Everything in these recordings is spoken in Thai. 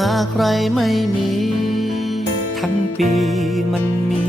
มองหาใครไม่มี ทั้งปีมันมี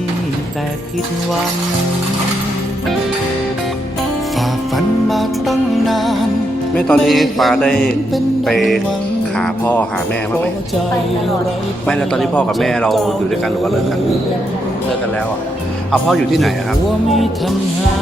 แต่ผิดหวัง ฝ่าฟันมาตั้งนาน แม่ตอนนี้ฟ้าได้เป็นไปหวังหาพ่อหาแม่บ้างไหมพอใจไร้ไม่แล้วตอนนี้พ่อกับแม่เราอยู่ด้วยกันหรือว่าเลิกกันเลิกกันแล้วอะเอาพ่ออยู่ที่ไหนอะครับหัวมีทันหา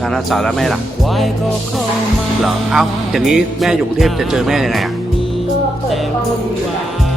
ทางนักสาวแล้วแม่ล่ะควายก็เข้ามาเหรอ เอาอย่างนี้แม่อยู่กรุงเทพจะเจอแม่ยังไงอะ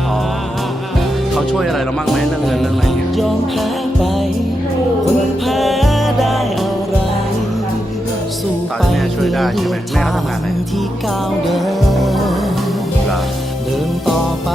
อ๋อเขาช่วยอะไรเราบ้างไหมเรื่องเงินเรื่องอะไรเงี้ยยอมแพ้ไปคนแพ้ได้อะไรสู้ไปแม่ช่วยได้ใช่ไหมแม่เขาทำงานอะไรที่ก้าวเดินเดินต่อไป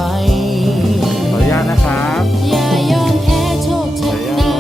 ขออนุญาตนะครับอย่ายอมแพ้โชคชะตา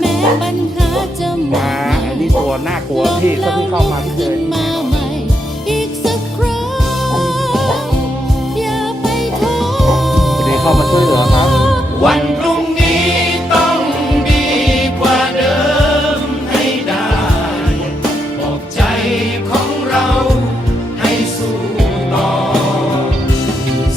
แม้ปัญหาจะมาอันนี้ตัวน่ากลัวที่ที่เข้ามาที่เคยนมาใหม่อี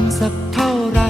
ำสักเท่าไร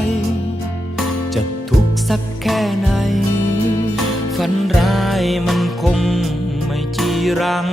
จะทุกข์สักแค่ไหน ฝันร้ายมันคงไม่จีรัง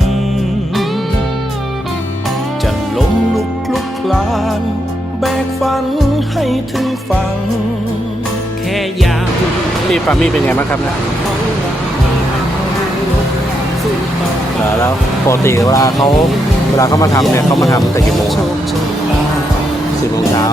จะล้มลุกคลุกคลาน แบกฝันให้ถึงฝั่งแค่อยากนี่ปามี่เป็นไงบ้างครับเนะเหรอแล้วปกติเวลาเขาเวลาเขามาทำเนี่ยเขามาทำแต่กี่โมงครับ สี่โมงเช้า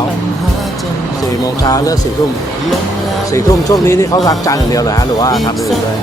สี่โมงเช้าเลิกสี่ทุ่มสี่ทุ่มช่วงนี้นี่เขารักจานอย่างเดียวเหรอฮะหรือว่าทำอื่นด้วย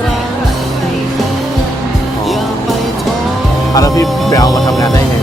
อ๋อแล้วพี่แปเอามาทำงานได้ไง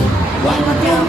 ของ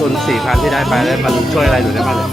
ทุนสี่พันที่ได้ไปแล้วมันช่วยอะไรหนูได้บ้างเลย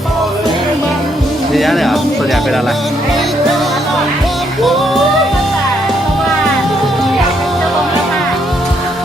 นี่เนี่ยเหรอส่วนใหญ่เป็นอะไร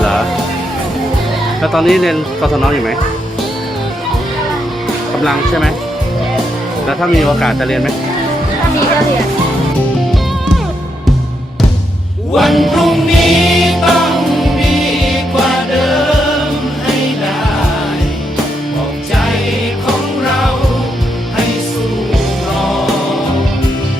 เหรอแล้วตอนนี้เรียนกศนอยู่ไหมกำลังใช่ไหมแล้วถ้ามีโอกาสจะเรียนไหมถ้ามีก็เรียนวันพรุ่งนี้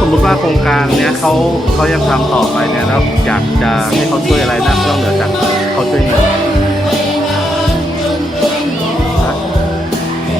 สมมติว่าโครงการเนี้ยเขาเขายังทำต่อไปเนี่ยแล้วอยากจะให้เขาช่วยอะไรนะนอกเหนือจากเขาช่วยเงิน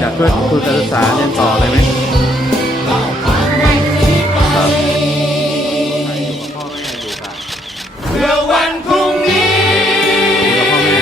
อยากช่วยทุนการศึกษาเรียนต่ออะไรไหมครับพ่อแม่อยู่กับเพื่อวันพรุ่งนี้ อยู่กับพ่อแม่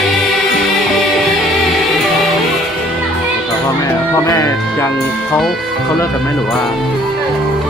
อยู่กับพ่อแม่พ่อแม่ยังเขาเขาเลิกกันไหมหรือว่า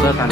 เลิกกัน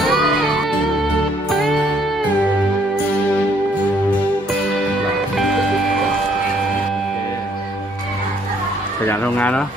ขยันทำงานเนาะ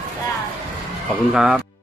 ขอบคุณครับ